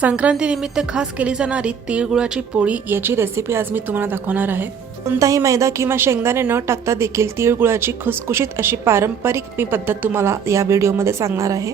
संक्रांतीनिमित्त खास केली जाणारी तिळगुळाची पोळी याची रेसिपी आज मी तुम्हाला दाखवणार आहे. कोणताही मैदा किंवा शेंगदाणे न टाकता देखील तिळगुळाची खुसखुशीत अशी पारंपरिक मी पद्धत तुम्हाला या व्हिडिओमध्ये सांगणार आहे.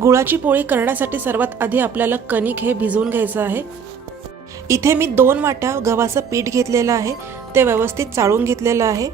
गुळाची पोळी करण्यासाठी सर्वात आधी आपल्याला कणिक हे भिजवून घ्यायचं आहे. इथे मी दोन वाट्या गव्हाचं पीठ घेतलेलं आहे ते व्यवस्थित चाळून घेतलेलं आहे.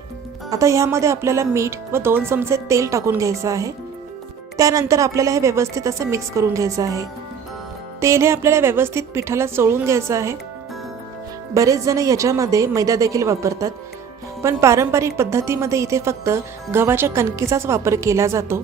आता ह्यामध्ये आपल्याला मीठ व दोन चमचे तेल टाकून घ्यायचं आहे. त्यानंतर आपल्याला हे व्यवस्थित असं मिक्स करून घ्यायचं आहे. तेल हे आपल्याला व्यवस्थित पिठाला चोळून घ्यायचं आहे. बरेच जण याच्यामध्ये मैदा देखील वापरतात पण पारंपरिक पद्धतीमध्ये इथे फक्त गव्हाच्या कणकीचाच वापर केला जातो.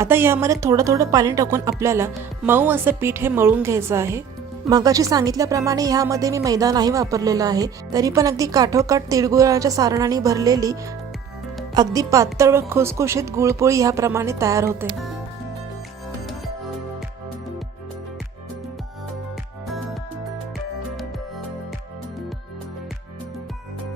आता यामध्ये थोडं थोडं पाणी टाकून आपल्याला मऊ असं पीठ हे मळून घ्यायचं आहे. मगाशी सांगितल्याप्रमाणे ह्यामध्ये मी मैदा नाही वापरलेला आहे तरी पण अगदी काठोकाठ तिळगुळाच्या सारणाने भरलेली अगदी पातळ व खुसखुशीत गुळपोळी ह्याप्रमाणे तयार होते.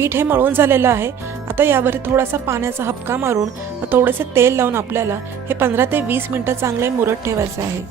पीठ हे मळून झालेलं आहे. आता यावर थोडासा पाण्याचा हपका मारून थोडेसे तेल लावून आपल्याला हे पंधरा ते वीस मिनटं चांगले मुरत ठेवायचे आहे.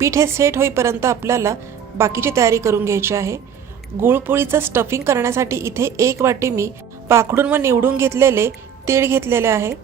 पीठ हे सेट होईपर्यंत आपल्याला बाकीची तयारी करून घ्यायची आहे. गुळपोळीचं स्टफिंग करण्यासाठी इथे एक वाटी मी पाखडून व निवडून घेतलेले तीळ घेतलेले आहे.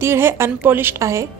तीळ हे अनपॉलिश्ड आहे.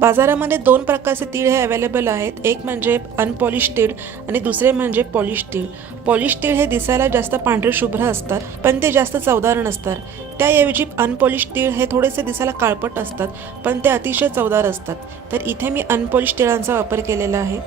बाजारामध्ये दोन प्रकारचे तीळ हे अवेलेबल आहेत. एक म्हणजे अनपॉलिश तीळ आणि दुसरे म्हणजे पॉलिश तीळ. पॉलिश तीळ हे दिसायला जास्त पांढरे शुभ्र असतात पण ते जास्त चवदार नसतात. त्याऐवजी अनपॉलिश तीळ हे थोडेसे दिसायला काळपट असतात पण ते अतिशय चवदार असतात. तर इथे मी अनपॉलिश तिळांचा वापर केलेला आहे.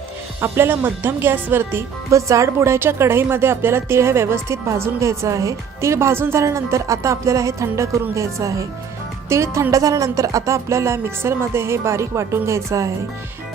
आपल्याला मध्यम गॅसवरती व जाड बुडाच्या कढईमध्ये आपल्याला तीळ हे व्यवस्थित भाजून घ्यायचं आहे. तीळ भाजून झाल्यानंतर आता आपल्याला हे थंड करून घ्यायचं आहे. तीळ थंड झाल्यानंतर आता आपल्याला मिक्सरमध्ये हे बारीक वाटून घ्यायचं आहे.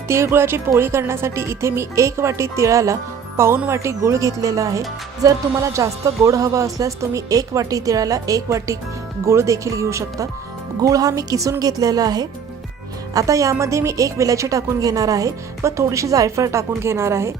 तिळगुळाची पोळी करण्यासाठी इथे मी एक वाटी तिळाला पाऊन वाटी गूळ घेतलेला आहे. जर तुम्हाला जास्त गोड हवं असल्यास तुम्ही एक वाटी तिळाला एक वाटी गूळ देखील घेऊ शकता. गूळ हा मी किसून घेतलेला आहे. आता यामध्ये मी एक विलायची टाकून घेणार आहे व थोडीशी जायफळ टाकून घेणार आहे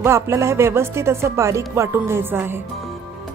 व आपल्याला हे व्यवस्थित असं बारीक वाटून घ्यायचं आहे.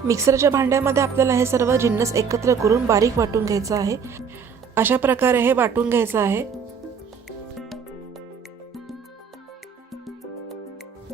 मिक्सरच्या भांड्यामध्ये आपल्याला हे सर्व जिन्नस एकत्र करून बारीक वाटून घ्यायचं आहे. अशा प्रकारे हे वाटून घ्यायचं आहे.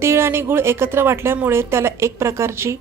तीळ आणि गुळ एकत्र वाटल्यामुळे त्याला एक प्रकारची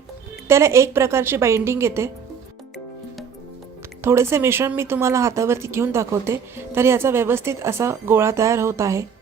त्याला एक प्रकारची बाइंडिंग येते. थोडेसे मिश्रण मी तुम्हाला हातावरती घेऊन दाखवते तर याचा व्यवस्थित असा गोळा तयार होत आहे.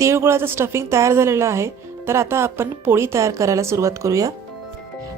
तिळगुळाचं स्टफिंग तयार झालेलं आहे. तर आता आपण पोळी तयार करायला सुरुवात करूया.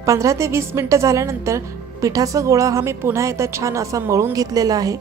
पंधरा ते वीस मिनटं झाल्यानंतर पिठाचा गोळा हा मी पुन्हा एकदा छान असा मळून घेतलेला आहे.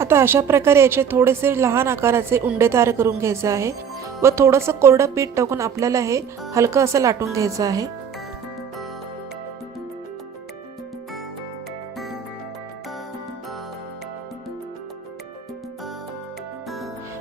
आता अशा प्रकारे याचे थोडेसे लहान आकाराचे उंडे तयार करून घ्यायचे आहे. व थोडंसं कोरडं पीठ टाकून आपल्याला हे हलकं असं लाटून घ्यायचं आहे.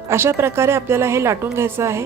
अशा प्रकारे आपल्याला हे लाटून घ्यायचं आहे.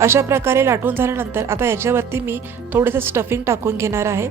अशा प्रकारे लाटून झाल्यानंतर आता याच्यावरती मी थोडंसं स्टफिंग टाकून घेणार आहे.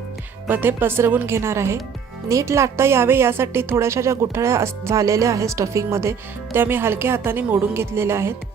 व ते पसरवून घेणार आहे. नीट लाटता यावे यासाठी थोड्याशा ज्या गुठळ्या अस झालेल्या आहेत स्टफिंगमध्ये त्या मी हलक्या हाताने मोडून घेतलेल्या आहेत.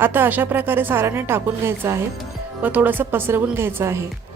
आता अशा प्रकारे साराने टाकून घ्यायचं आहे. व थोडंसं पसरवून घ्यायचं आहे.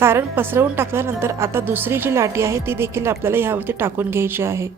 सारण पसरवून टाकल्यानंतर आता दुसरी जी लाटी आहे ती देखील आपल्याला ह्यावरती टाकून घ्यायची आहे.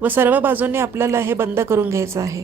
व सर्व बाजूने आपल्याला हे बंद करून घ्यायचं आहे.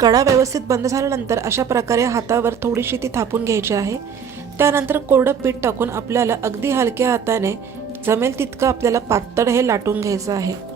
कडा व्यवस्थित बंद झाल्यानंतर अशा प्रकारे हातावर थोडीशी ती थापून घ्यायची आहे. त्यानंतर कोरडं पीठ टाकून आपल्याला अगदी हलक्या हाताने जमेल तितकं आपल्याला पातळ हे लाटून घ्यायचं आहे.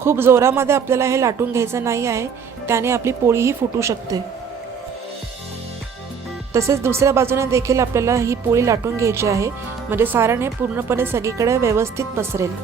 खूप जोरामध्ये आपल्याला हे लाटून घ्यायचं नाही आहे. त्याने आपली पोळीही फुटू शकते. तसेच दुसऱ्या बाजूने देखील आपल्याला ही पोळी लाटून घ्यायची आहे. म्हणजे सारण हे पूर्णपणे सगळीकडे व्यवस्थित पसरेल.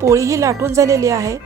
पोळी ही लाटून झालेली आहे.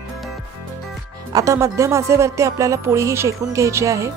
आता मध्यम आचेवरती आपल्याला पोळी ही शेकून घ्यायची आहे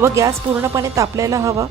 व गॅस पूर्णपणे तापलेला हवा.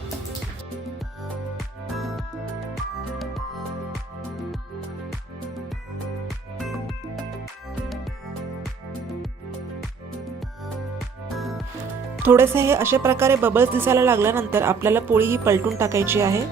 थोडेसे हे अशा प्रकारे बबल्स दिसायला लागल्यानंतर आपल्याला पोळी ही पलटून टाकायची आहे.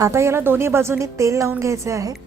आता याला दोन्ही बाजूनी तेल लावून घ्यायचे आहे.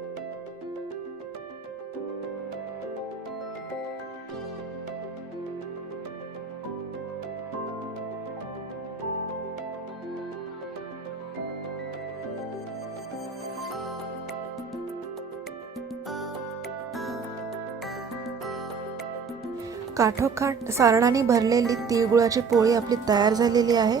काठोकाठ सारणाने भरलेली तिळगुळाची पोळी आपली तयार झालेली आहे.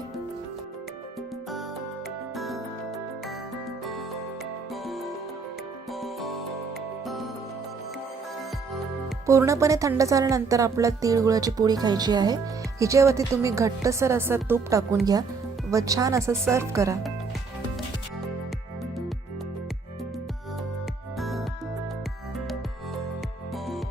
पूर्णपणे थंड झाल्यानंतर आपल्या तिळगुळाची पोळी खायची आहे. हिच्यावरती तुम्ही घट्टसर असं तूप टाकून घ्या व छान असं सर्व करा.